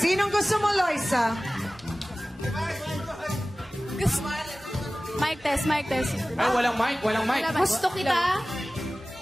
Sinong gusto mo, Loisa? Gusto... Mic test, mic test. Ay, walang mic, walang mic. Gusto kita.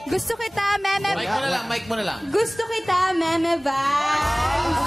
Gusto kita, Meme. Mic mo na lang, mic mo na lang. Gusto kita, Meme Vibes.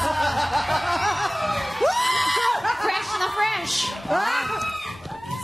fresh na fresh.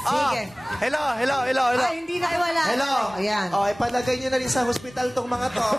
Sige. Hello, hello, hello, hello. Ay, hindi na wala. Hello. Ayan. Oh, ipalagay nyo na rin sa hospital tong mga to.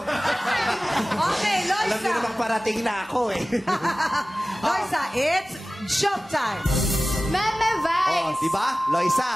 Okay, Alam nyo Loisa. namang parating na ako eh. Loisa, it's job time. Meme oh, Vibes. di ba? Loisa,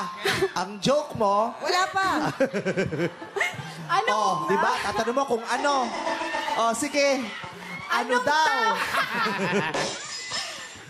ang joke mo, Wala pa. Ano? oh, di ba? Tatanong mo kung ano. Oh, sige. Ano Anong daw?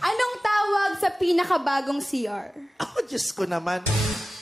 Anong tawag sa pinakabagong CR? Oh, Diyos ko naman.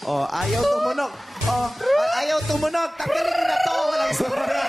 Oh, ayaw tumunog. Oh, ayaw tumunog. Tanggalin na to. Walang sorry.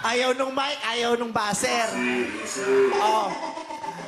Ayaw nung mic, ayaw nung baser. Oh.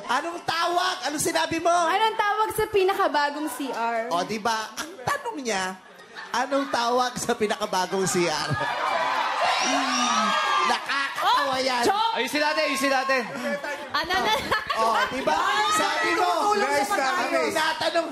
Anong tawag? Anong sinabi mo? Anong tawag sa pinakabagong CR? O, di ba? Ang tanong niya, anong tawag sa pinakabagong CR? Nakakatawa yan. Ayusin natin, ayusin natin. Ano na? O, di ba? Sabi mo, sa pag-ayos. tinatanong,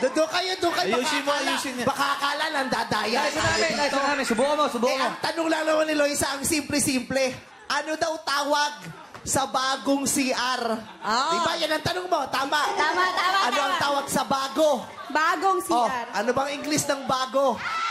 doon kayo, doon kayo. Ayusin mo, ayusin niya. Baka akala lang dadaya. Ayusin namin, ayusin namin. Subukan mo, subukan Eh, mo. ang tanong lang naman ni Loisa, ang simple-simple. Ano daw tawag sa bagong CR? Ah. Di ba? Yan ang tanong mo. Tama. Tama, tama, Ano ang tawag sa bago? Bagong Oh, CR. ano bang English ng bago? Ano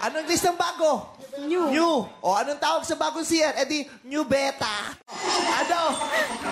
ang English ng bago? New. New. O, anong tawag sa bagong CR? Eh di, new beta. Ano?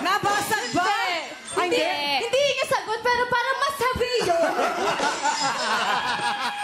Nabasag ba? Hindi. Hindi niya sagot, pero parang masabi yun.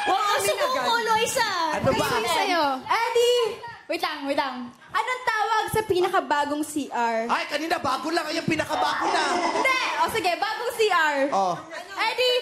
Huwag ka sumuko, Loisa. Ano ba? Sa'yo. Eddie! Wait lang, wait lang. Anong tawag sa pinakabagong CR? Ay, kanina bago lang. Ay, yung pinakabago na. Hindi! O sige, bagong CR. Oh. Eddie,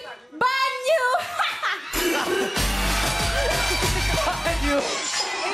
banyo!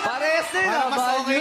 Parehas din, ah. Para mas okay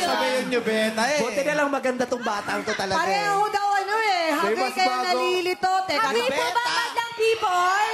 sabi yung new beta eh. Buti na lang maganda tong batang to talaga eh. Pareho daw ano eh. Kayo bago. nalilito. Teka, Happy po ba magandang people?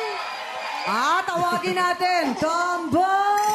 Ah, tawagin natin. Tomboy!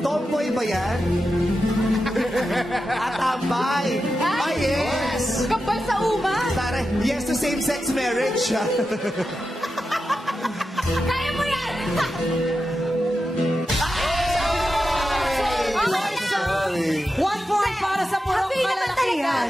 Tomboy ba yan? At tambay. Ay, yes. Kapal sa uma. Tara, yes to same-sex marriage. Kaya! One point para sa purong kalalakihan.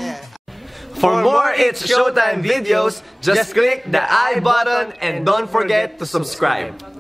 For more It's Showtime videos, just click the I button and don't forget to subscribe.